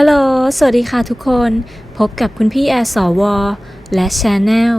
ัลโหล สวัสดีค่ะทุกคน พบกับคุณพี่แอร์สอวอและชาแนล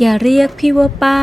อย่าเรียกพี่ว่าป้า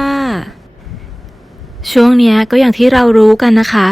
ช่วงนี้ก็อย่างที่เรารู้กันนะคะ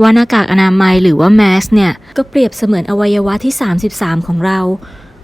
ว่าหน้ากากอนามัยหรือว่าแมสเนี่ย ก็เปรียบเสมือนอวัยวะที่ 33 ของเรา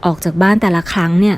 ออกจากบ้านแต่ละครั้งเนี่ย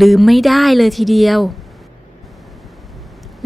ลืมไม่ได้เลยทีเดียว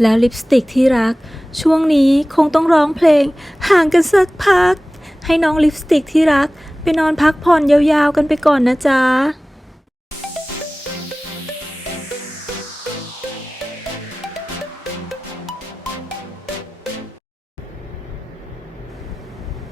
แล้วลิปสติกที่รัก ช่วงนี้คงต้องร้องเพลง ห่างกันสักพัก ให้น้องลิปสติกที่รัก ไปนอนพักผ่อนยาวๆกันไปก่อนนะจ๊ะ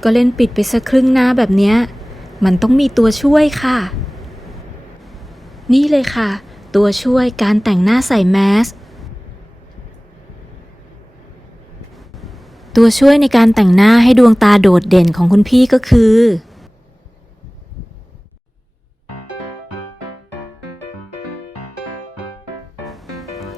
ก็เล่นปิดไปสักครึ่งหน้าแบบเนี้ย มันต้องมีตัวช่วยค่ะ นี่เลยค่ะ ตัวช่วยการแต่งหน้าใส่แมส ตัวช่วยในการแต่งหน้าให้ดวงตาโดดเด่นของคุณพี่ก็คือ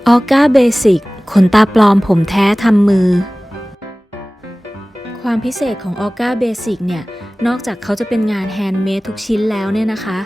ออก้าเบสิกขนตาปลอมผมแท้ทำมือ ความพิเศษของออก้าเบสิกเนี่ย นอกจากเขาจะเป็นงานแฮนด์เมดทุกชิ้นแล้วเนี่ยนะคะ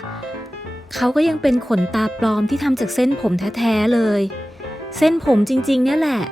เขาก็ยังเป็นขนตาปลอมที่ทำจากเส้นผมแท้ ๆ เลย เส้นผมจริง ๆ เนี่ยแหละ